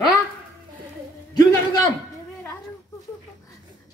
ah jur ñaata nga am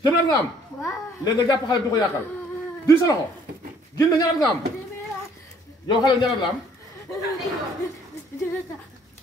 téeméer nga am léegi nga jàpp xale bi du ko yàqal di sa loxo jël na ñaata nga am yow xale bi ñaata la am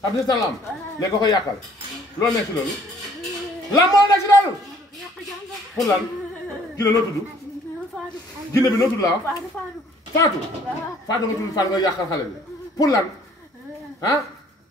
ab di sa la am léegi nga ko yàqal loolu nekk ci loolu lan moo nekk ci loolu pour lan jële loo tudd jële bi loo tudd laa Fatou Fatou nga tudd Fatou nga yàqal xale bi pour lan ah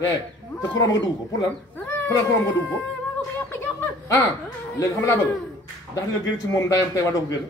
eh te courant nga dugg ko pour lan pour lan courant nga dugg ko ah léegi xam laa bëgg ndax dina génn ci moom ndayam tey waa doo ko génn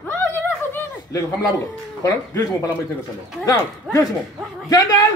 léegi xam laa bëgg xoolal génn ci moom balaa may tëgg sa loxo gaaw génn ci moom génnal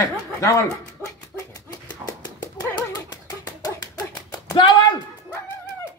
eh gaawal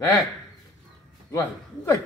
eh waaye kay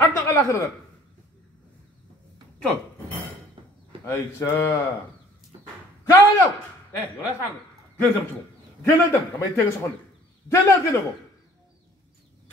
ak nag alaxira nag toog ay ca gaa yow eh yow lay xaar nga gën dem ci moom gënal dem damay tege sa xol gënal gënal ko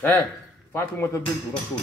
eh Faatumata bintu Rasul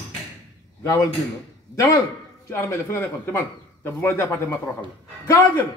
gaawal génn demal ci armée la fi nga nekkoon ci man te bu ma la jàppaatee ma toroxal la gaawal génn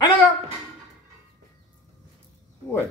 ana nga Ouais.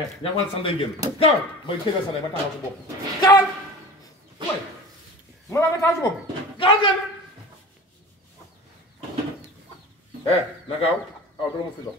eh ñamal sa ndey génn gaawal may tëgal sa ndey ba taxaw si bopp gaawal way ma la nga taxaw si bopp gaawal génn eh na gaaw aw dama fi dox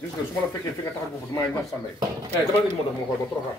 gis nga su ma la fekkee fi nga tax boobu damaa ñaar sànni eh dama indi ma dox ma xool ba trop xaar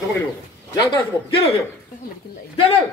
dama indi ma ko yaa ngi tax si bopp génnal yow génnal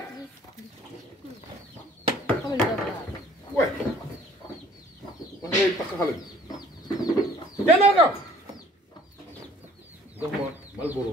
way man ngay takk xale bi génnal nga jox ma Malboro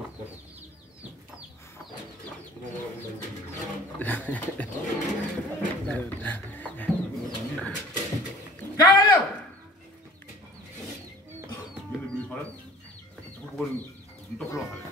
gaawal yow mel ni xoolal dafa bëggoon ndox loo xale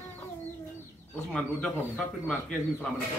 Ousmane du defoo rapidement 15000 francs ma def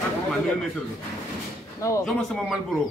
rapidement ni nga nee sër ma woo ko jox ma sama Malboro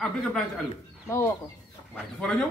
ah bëgg naa ci Aliou ma woo ko waaye dafa war a ñëw